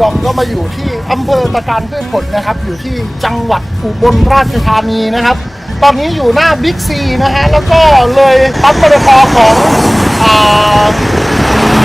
ดองก็มาอยู่ที่อำเภอตะการพืชผลนะครับ อยู่ที่จังหวัดอุบลราชธานีนะครับ ตอนนี้อยู่หน้าบิ๊กซีนะฮะแล้วก็เลยปั๊มปตทของ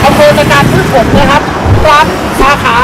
อำเภอตะการพืชผลนะครับร้านสาขา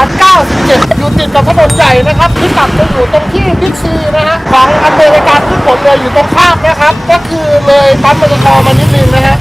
97 อยู่ติดกับถนนใหญ่นะครับที่กลับจะอยู่ตรงที่บิ๊กซีนะฮะของอำเภอตะการพืชผลเลยอยู่ตรงข้ามนะครับ ก็คือเลยปั๊มปตทมานิดนึงนะฮะ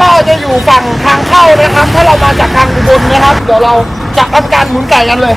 ก็จะอยู่ฝั่งทางเข้านะครับ ถ้าเรามาจากทางอุบลนะครับ เดี๋ยวเราจะทำการหมุนไก่กันเลย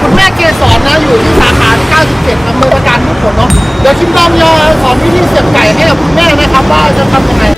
คุณแม่เกสรนะอยู่ที่สาขา97อำเภอตะการพืชผลเนาะเดี๋ยวชิมดอมยอสอนวิธีเสียบไก่ให้กับคุณแม่นะครับว่าจะทำยังไง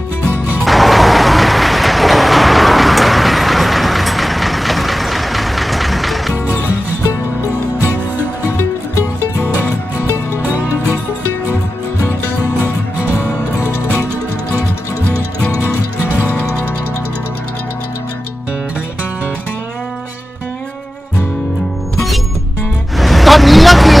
อนนี้ก็คือ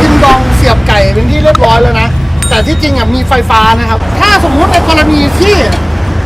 กินดองเสียบไก่เป็นที่เรียบร้อยแล้วนะ แต่ที่จริงอะมีไฟฟ้านะครับ ถ้าสมมุติในกรณีที่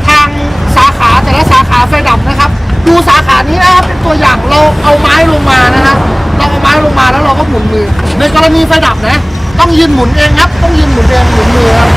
ทางสาขาแต่ละสาขาไฟดับนะครับ ดูสาขานี้นะครับเป็นตัวอย่างเราเอาไม้ลงมานะครับเราเอาไม้ลงมาแล้วเราก็หมุนมือ ในกรณีไฟดับนะ ต้องยืนหมุนเองครับ ต้องยืนหมุนเองหมุนมือครับ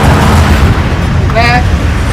นะ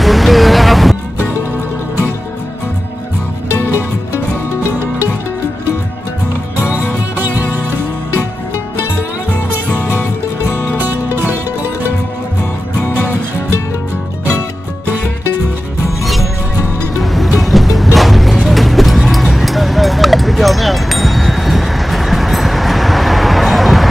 หมุนมือนะครับ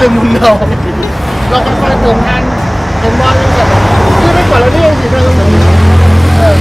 เอาให้มุนเราเราค่อยๆเติมงานเติมบอลกันก่อนคือไม่กดแล้วนี่ยังสิเราต้องหมุนเออ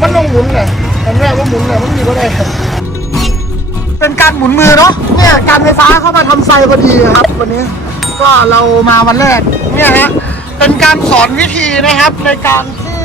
มันต้องหมุนแหละตอนแรกว่าหมุนแหละมันมีก็ได้ครับเป็นการหมุนมือเนาะเนี่ยการไฟฟ้าเข้ามาทำไซพอดีครับวันนี้ ก็เรามาวันแรกเนี่ยฮะเป็นการสอนวิธีนะครับในการที่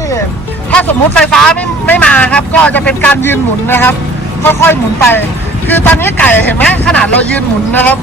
ถ้าสมมุติไฟฟ้าไม่ไม่มาครับ ก็จะเป็นการยืนหมุนนะครับ ค่อยๆหมุนไป คือตอนนี้ไก่เห็นไหมขนาดเรายืนหมุนนะครับ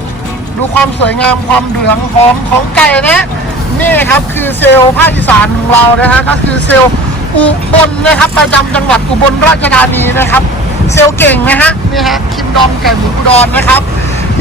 ดูความสวยงามความเหลืองหอมของไก่นะนี่ครับคือเซลล์ภาคอีสานของเรานะฮะก็คือเซลล์อุบลนะครับประจำจังหวัดอุบลราชธานีนะครับ เซลล์เก่งนะฮะนี่ฮะคิมดองไก่หมูอุดรนะครับ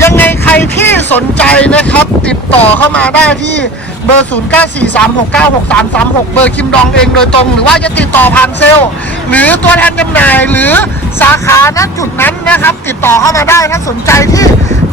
ยังไงใครที่สนใจนะครับ ติดต่อเข้ามาได้ที่เบอร์ 0 9 4 3 6 9 6 3 3 6 เบอร์คิมดองเองโดยตรง หรือว่าจะติดต่อผ่านเซลล์หรือตัวแทนจำหน่ายหรือสาขาณจุดนั้นนะครับ ติดต่อเข้ามาได้ถ้าสนใจที่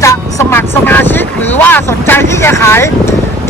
จะสมัครสมาชิกหรือว่าสนใจที่จะขาย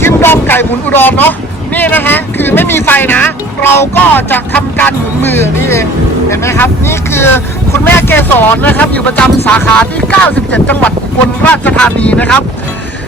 คิมดองไก่หมุนอุดรเนาะนี่นะฮะคือไม่มีไฟนะ เราก็จะทำการหมุนมือนี่เองเห็นไหมครับ นี่คือคุณแม่เกสรนะครับ อยู่ประจำสาขาที่ 97 จังหวัดอุบลราชธานีนะครับ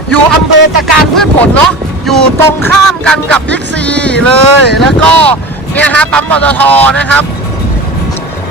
อยู่อำเภอตะการพืชผลเนาะอยู่ตรงข้ามกันกับบิ๊กซีเลย แล้วก็เนี่ยฮะปั๊มปตทนะครับ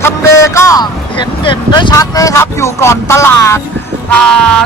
ทำเลก็เห็นเด่นได้ชัดนะครับ อยู่ก่อนตลาด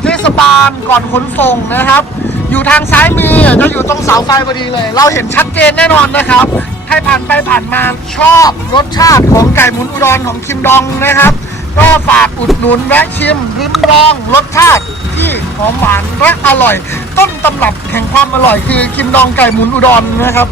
เทศบาลก่อนขนส่งนะครับ อยู่ทางซ้ายมือจะอยู่ตรงเสาไฟพอดีเลย เราเห็นชัดเจนแน่นอนนะครับ ให้ผ่านไปผ่านมาชอบรสชาติของไก่หมุนอุดรของคิมดองนะครับ ก็ฝากอุดหนุนแวะชิมริมลองรสชาติที่หอมหวานและอร่อย ต้นตำรับแห่งความอร่อยคือคิมดองไก่หมุนอุดรนะครับ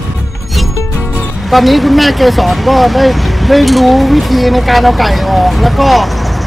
ตอนนี้คุณแม่เกสรก็ได้ได้รู้วิธีในการเอาไก่ออก แล้วก็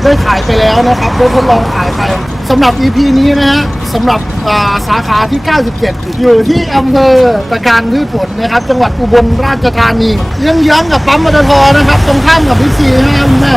ได้ขายไปแล้วนะครับได้ทดลองขายไปสำหรับ EP นี้นะฮะสำหรับาสาขาที่ 97 อยู่ที่อำเภอตะการพืชผลนะครับ จังหวัดอุบลราชธานีเยื้องๆกับปั๊มปตทนะครับ ตรงข้ามกับพิซีนะครับคุณแม่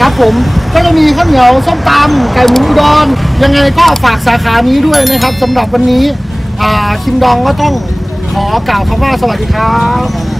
ครับผมก็จะมีข้าวเหนียวส้มตำไก่หมูอุดรยังไงก็ฝากสาขานี้ด้วยนะครับสำหรับวันนี้อ่าคิมดองก็ต้องขอกล่าวคำว่าสวัสดีครับ